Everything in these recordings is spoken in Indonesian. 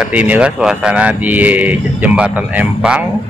seperti inilah suasana di jembatan Empang.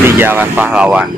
Di Jalan Pahlawan.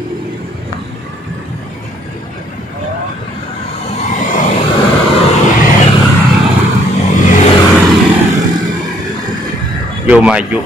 Yuk maju.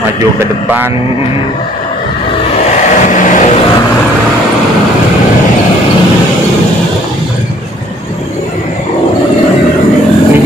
Maju ke depan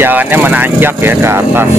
jalannya menanjak ya ke atas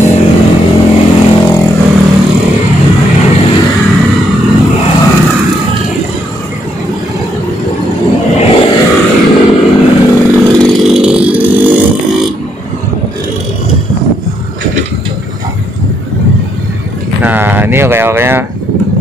Nah, ini relnya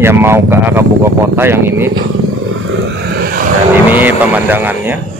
yang mau ke arah buka kota yang ini. Dan ini pemandangannya.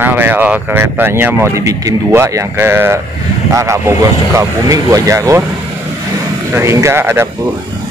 Karena rel keretanya mau dibikin dua yang ke arah Bogor Sukabumi dua jalur sehingga ada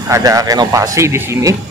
ada renovasi di sini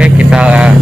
Oke, kita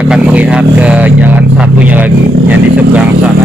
akan melihat ke jalan satunya lagi yang di seberang sana.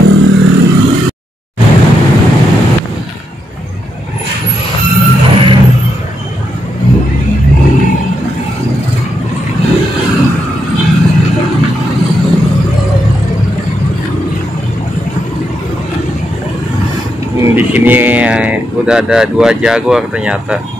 Hmm, Di sini eh, udah ada dua jaguar ternyata.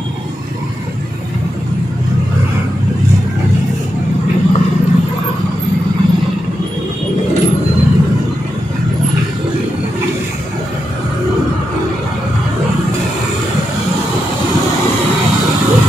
Oke,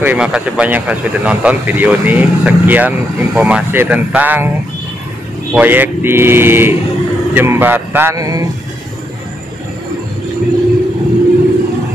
terima kasih banyak yang sudah nonton video ini. Sekian informasi tentang proyek di jembatan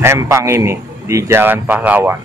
Empang ini di Jalan Pahlawan.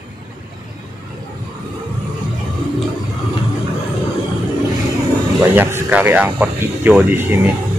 Banyak sekali angkot hijau di sini.